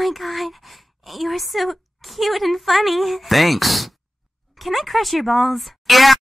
my god. You're so cute and funny. Thanks. Can I crush your balls? Yeah.